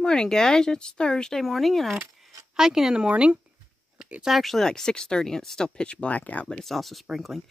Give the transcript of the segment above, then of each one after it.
Morning guys, it's Thursday morning and I'm hiking in the morning. It's actually like 6.30 and it's still pitch black out, but it's also sprinkling.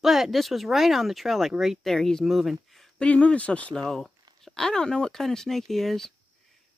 But this was right on the trail, like right there. He's moving, but he's moving so slow. So I don't know what kind of snake he is.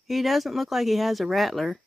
He doesn't look like he has a rattler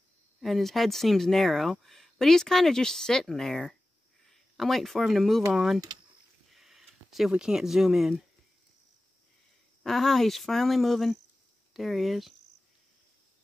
and his head seems narrow, but he's kind of just sitting there. I'm waiting for him to move on. See if we can't zoom in. Aha, he's finally moving. There he is.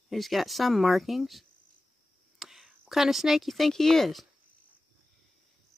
He's got some markings. What kind of snake you think he is?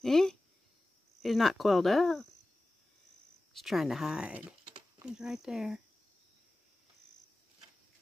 Eh? He's not coiled up. He's trying to hide. He's right there.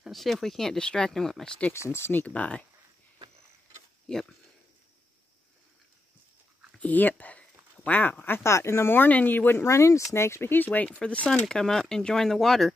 Let's see if we can't distract him with my sticks and sneak by. Yep. Yep. Wow, I thought in the morning you wouldn't run into snakes, but he's waiting for the sun to come up and join the water.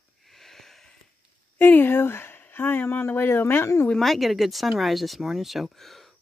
Anywho, I am on the way to the mountain. We might get a good sunrise this morning, so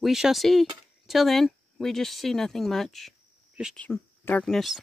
we shall see. Till then, we just see nothing much. Just some darkness.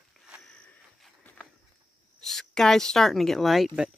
Sky's starting to get light, but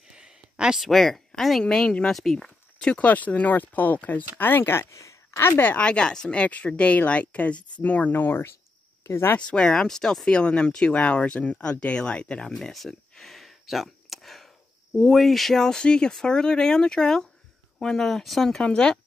I swear, I think Maine must be too close to the North Pole, because I think I, I bet I got some extra daylight because it's more north. Because I swear, I'm still feeling them two hours in a daylight that I'm missing. So, we shall see you further down the trail when the sun comes up.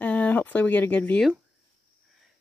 And hopefully we get a good view.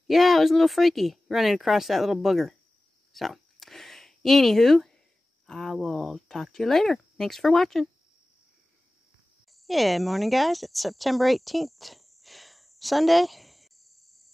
Yeah, it was a little freaky running across that little booger. So, anywho, I will talk to you later. Thanks for watching. Good morning, guys. It's September 18th, Sunday.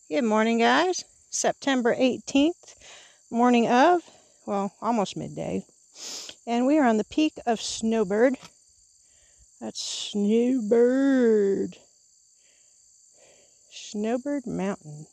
Good morning, guys. September 18th, morning of, well, almost midday. And we are on the peak of Snowbird. That's Snowbird. Snowbird Mountain.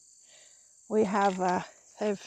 We have, uh, they've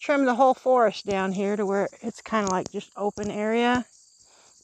trimmed the whole forest down here to where it's kind of like just open area.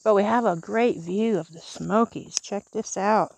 But we have a great view of the Smokies. Check this out.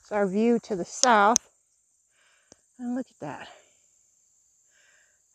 It's our view to the south. And look at that.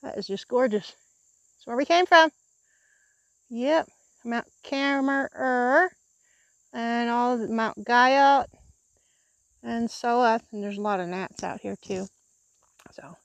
That is just gorgeous. That's where we came from. Yep, Mount Camerer and all Mount Guyot and so up. And there's a lot of gnats out here too. So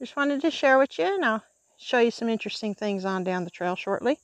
just wanted to share with you and I'll show you some interesting things on down the trail shortly.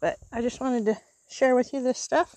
But I just wanted to share with you this stuff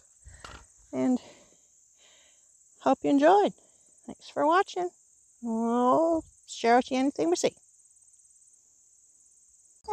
and hope you enjoyed. Thanks for watching. We'll share with you anything we see.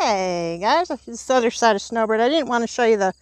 Hey guys, this is the other side of Snowbird. I didn't want to show you the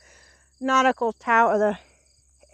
nautical tower, the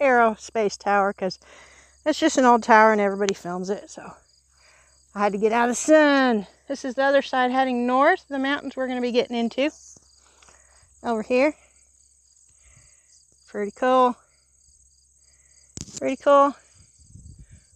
aerospace tower, because it's just an old tower and everybody films it. So I had to get out of the sun. This is the other side heading north, the mountains we're going to be getting into. Over here. Pretty cool. Pretty cool.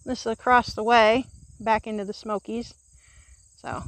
This is across the way, back into the Smokies. So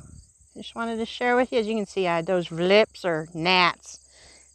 just wanted to share with you. As you can see, I those lips or gnats.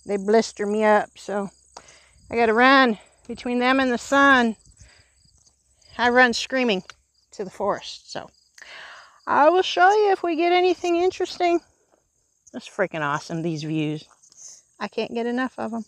They blister me up. So I got to run between them and the sun. I run screaming to the forest. So I will show you if we get anything interesting. That's freaking awesome, these views. I can't get enough of them.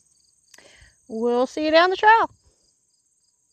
We'll see you down the trail.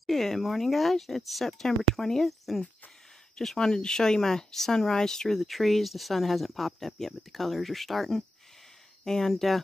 Good morning, guys. It's September 20th, and just wanted to show you my sunrise through the trees. The sun hasn't popped up yet, but the colors are starting. And uh,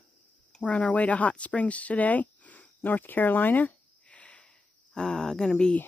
we're on our way to Hot Springs today, North Carolina. Uh, going to be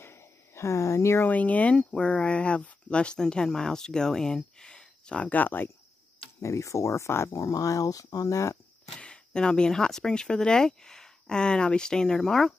uh, narrowing in where I have less than 10 miles to go in. So I've got like maybe four or five more miles on that. Then I'll be in Hot Springs for the day. And I'll be staying there tomorrow.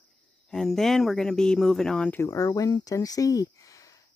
And then we're going to be moving on to Erwin, Tennessee.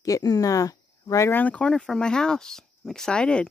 Getting uh, right around the corner from my house. I'm excited.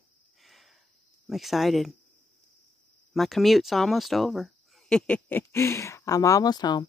I'm excited. My commute's almost over. I'm almost home.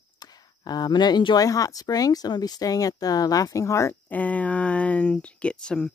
Uh, I'm going to enjoy hot springs. I'm going to be staying at the Laughing Heart and get some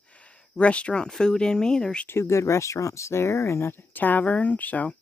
restaurant food in me. There's two good restaurants there and a tavern. So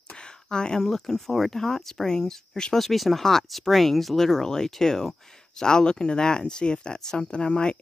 I am looking forward to hot springs. There's supposed to be some hot springs, literally, too. So I'll look into that and see if that's something I might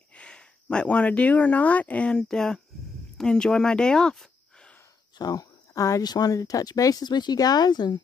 might want to do or not and uh, enjoy my day off. So I just wanted to touch bases with you guys and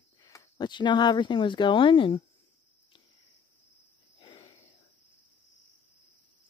let you know how everything was going and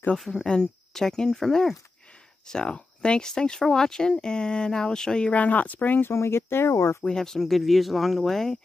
go from and check in from there. So thanks, thanks for watching, and I will show you around Hot Springs when we get there, or if we have some good views along the way,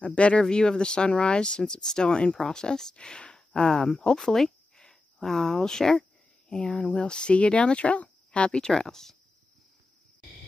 a better view of the sunrise since it's still in process. Um, hopefully, I'll share, and we'll see you down the trail. Happy trails.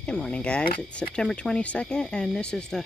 Good morning, guys. It's September 22nd, and this is the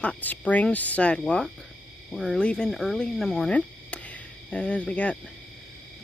Hot Springs sidewalk. We're leaving early in the morning, as we got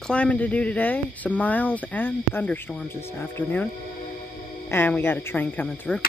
climbing to do today, some miles and thunderstorms this afternoon. And we got a train coming through.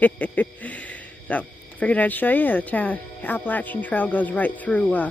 so, figured I'd show you. The Appalachian Trail goes right through uh,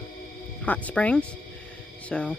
Hot Springs. So,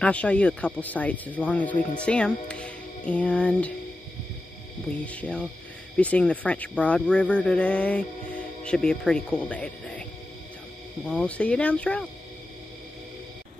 I'll show you a couple sites as long as we can see them. And we shall be seeing the French Broad River today. Should be a pretty cool day today. So, we'll see you down the trail.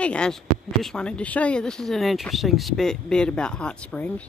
Hey guys, I just wanted to show you, this is an interesting bit about hot springs.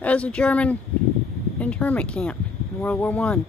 Was a German internment camp in World War One,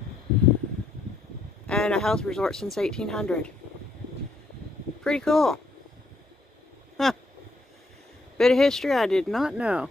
and a health resort since 1800. Pretty cool. Huh. Bit of history I did not know.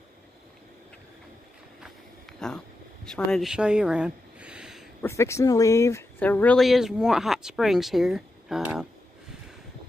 Oh, just wanted to show you around. We're fixing to leave. There really is more hot springs here. Uh,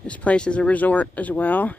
this place is a resort as well,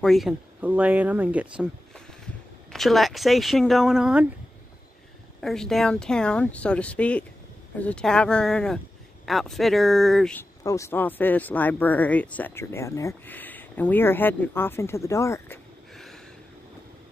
where you can lay in them and get some chillaxation going on. There's downtown, so to speak. There's a tavern, a outfitters, post office, library, etc. down there. And we are heading off into the dark.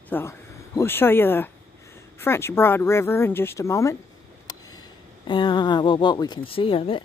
So, we'll show you the French Broad River in just a moment. Uh, well, what we can see of it.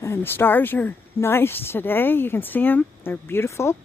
And the stars are nice today. You can see them. They're beautiful.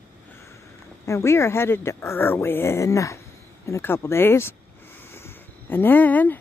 And we are headed to Erwin in a couple days. And then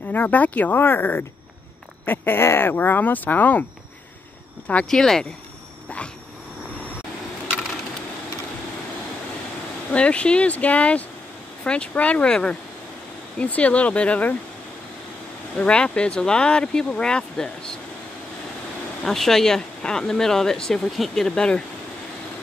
in our backyard. We're almost home. I'll talk to you later. Bye. There she is, guys. French Broad River. You can see a little bit of her. The rapids, a lot of people raft this. I'll show you out in the middle of it, see if we can't get a better,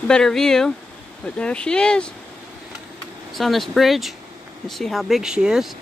better view. But there she is. It's on this bridge. You see how big she is.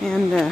And uh,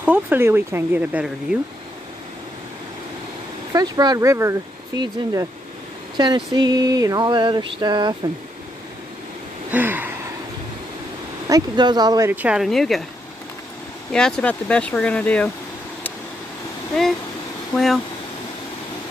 hopefully we can get a better view. French Broad River feeds into Tennessee and all that other stuff. And I think it goes all the way to Chattanooga. Yeah, that's about the best we're going to do. Eh, well,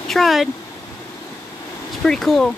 tried. It's pretty cool.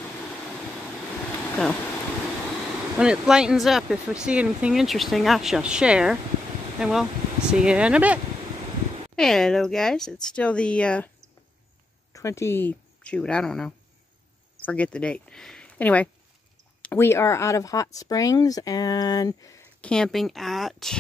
So, when it lightens up, if we see anything interesting, I shall share. And we'll see you in a bit. Hello, guys. It's still the uh, 20, shoot, I don't know. Forget the date. Anyway, we are out of Hot Springs and camping at,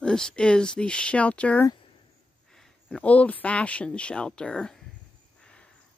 this is the shelter an old-fashioned shelter.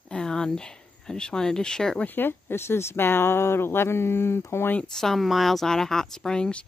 And I just wanted to share it with you. This is about 11 point some miles out of Hot Springs.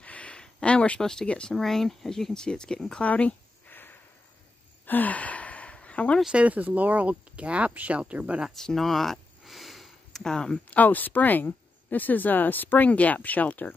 And we're supposed to get some rain. As you can see, it's getting cloudy. I want to say this is Laurel Gap Shelter, but it's not. Um, oh, Spring. This is a Spring Gap Shelter.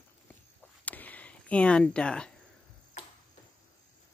And uh,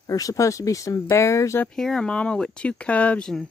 there's supposed to be some bears up here. A mama with two cubs and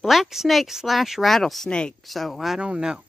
black snake slash rattlesnake. So I don't know.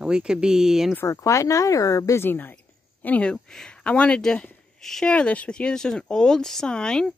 We could be in for a quiet night or a busy night. Anywho, I wanted to share this with you. This is an old sign.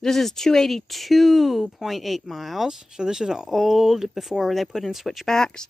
This is 282.8 miles. So this is old before they put in switchbacks.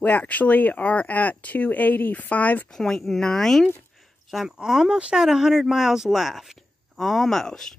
We actually are at 285.9. So I'm almost at 100 miles left. Almost.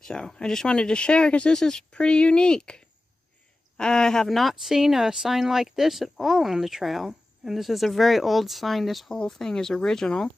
So I just wanted to share because this is pretty unique. I have not seen a sign like this at all on the trail. And this is a very old sign. This whole thing is original.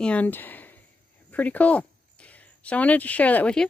And pretty cool. So I wanted to share that with you.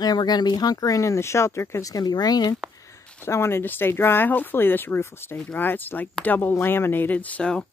And we're going to be hunkering in the shelter because it's going to be raining. So I wanted to stay dry. Hopefully this roof will stay dry. It's like double laminated. So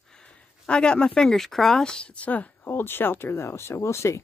I got my fingers crossed. It's a old shelter though, so we'll see.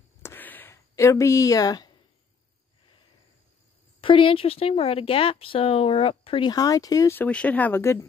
It'll be uh, pretty interesting. We're at a gap, so we're up pretty high too, so we should have a good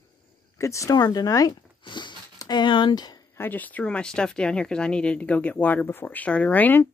good storm tonight. And I just threw my stuff down here because I needed to go get water before it started raining.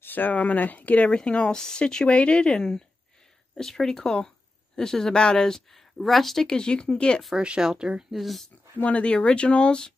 So I'm going to get everything all situated and it's pretty cool. This is about as rustic as you can get for a shelter. This is one of the originals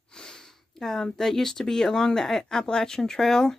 um, that used to be along the Appalachian Trail.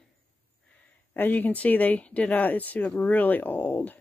As you can see, they did a, it's really old.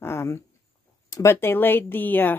Um, but they laid the uh,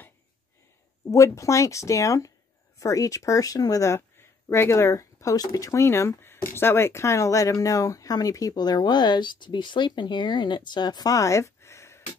wood planks down for each person with a regular post between them. So that way it kind of let them know how many people there was to be sleeping here. And it's uh, five.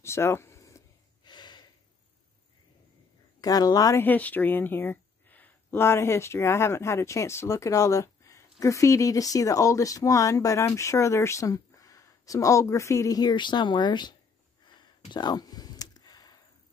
So, got a lot of history in here. A lot of history. I haven't had a chance to look at all the graffiti to see the oldest one. But I'm sure there's some, some old graffiti here somewheres. So,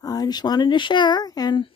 I just wanted to share. And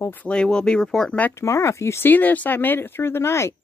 hopefully we'll be reporting back tomorrow. If you see this, I made it through the night.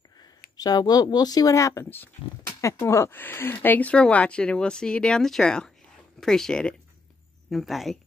So we'll we'll see what happens. well, thanks for watching, and we'll see you down the trail. Appreciate it. Bye.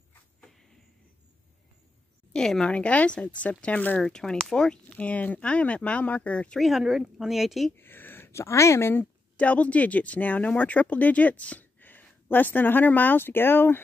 Hey, morning guys. It's September 24th, and I am at mile marker 300 on the AT. So I am in double digits now. No more triple digits. Less than 100 miles to go.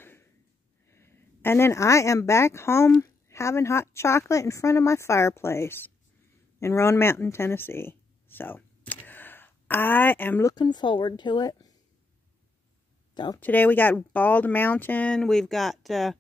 And then I am back home having hot chocolate in front of my fireplace in Roan Mountain, Tennessee. So, I am looking forward to it. So, today we got Bald Mountain. We've got uh,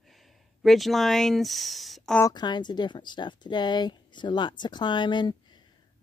ridge lines, all kinds of different stuff today. So, lots of climbing.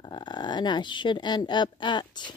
Uh, and I should end up at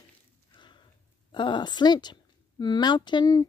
uh, Flint Mountain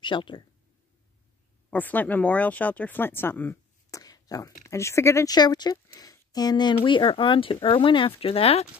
Shelter. Or Flint Memorial Shelter. Flint something. So I just figured I'd share with you. And then we are on to Erwin after that.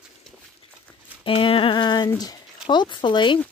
And hopefully,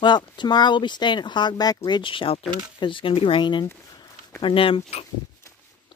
well, tomorrow we'll be staying at Hogback Ridge Shelter because it's going to be raining. And then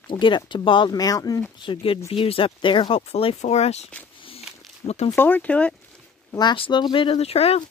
we'll get up to Bald Mountain. So good views up there, hopefully, for us. Looking forward to it. Last little bit of the trail.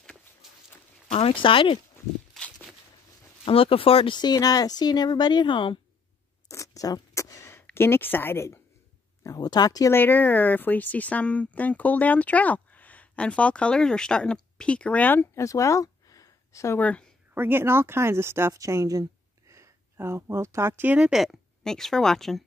I'm excited. I'm looking forward to seeing uh, seeing everybody at home. So, getting excited. We'll talk to you later or if we see something cool down the trail. And fall colors are starting to peek around as well. So we're we're getting all kinds of stuff changing. So we'll talk to you in a bit. Thanks for watching.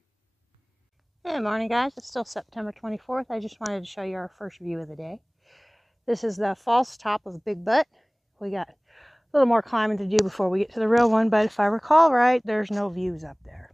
Good morning guys. It's still September 24th. I just wanted to show you our first view of the day. This is the false top of Big Butte. We got a little more climbing to do before we get to the real one, but if I recall right, there's no views up there.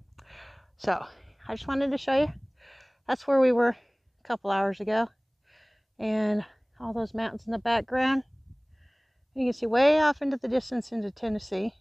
So I just wanted to show you. That's where we were a couple hours ago. And all those mountains in the background. You can see way off into the distance into Tennessee.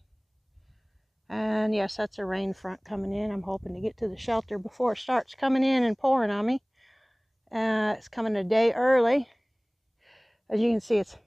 And yes, that's a rain front coming in. I'm hoping to get to the shelter before it starts coming in and pouring on me. Uh, it's coming a day early. As you can see, it's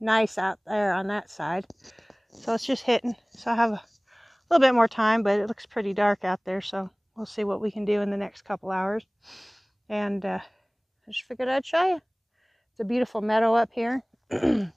nice out there on that side. So it's just hitting. So I have a little bit more time, but it looks pretty dark out there. So we'll see what we can do in the next couple hours. And uh, I just figured I'd show you. It's a beautiful meadow up here.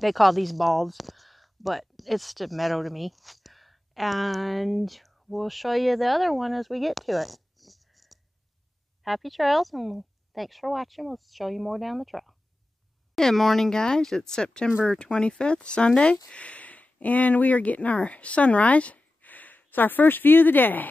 they call these balds, but it's a meadow to me. And we'll show you the other one as we get to it. Happy trails and thanks for watching. We'll show you more down the trail. Good morning guys. It's September 25th, Sunday. And we are getting our sunrise. It's our first view of the day.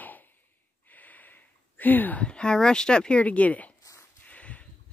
Whew, I rushed up here to get it.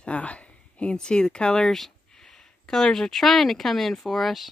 So, you can see the colors. Colors are trying to come in for us.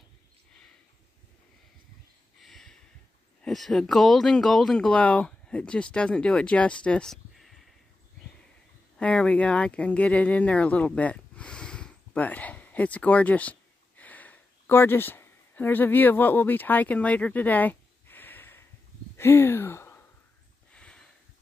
It's a golden, golden glow. It just doesn't do it justice. There we go. I can get it in there a little bit. But it's gorgeous. Gorgeous. There's a view of what we'll be hiking later today. Whew.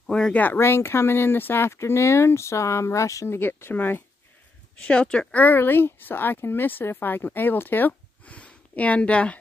We got rain coming in this afternoon, so I'm rushing to get to my shelter early so I can miss it if I'm able to. And uh,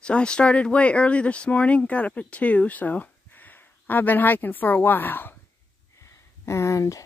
so I started way early this morning, got up at 2, so I've been hiking for a while. And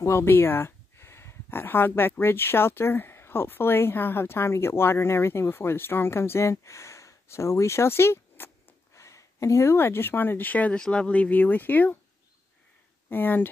we'll be uh, at Hogback Ridge Shelter, hopefully. I'll have time to get water and everything before the storm comes in. So we shall see. Anywho, I just wanted to share this lovely view with you. And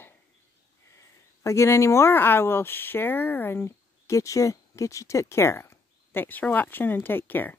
I get any more, I will share and get you get you took care of. Thanks for watching and take care.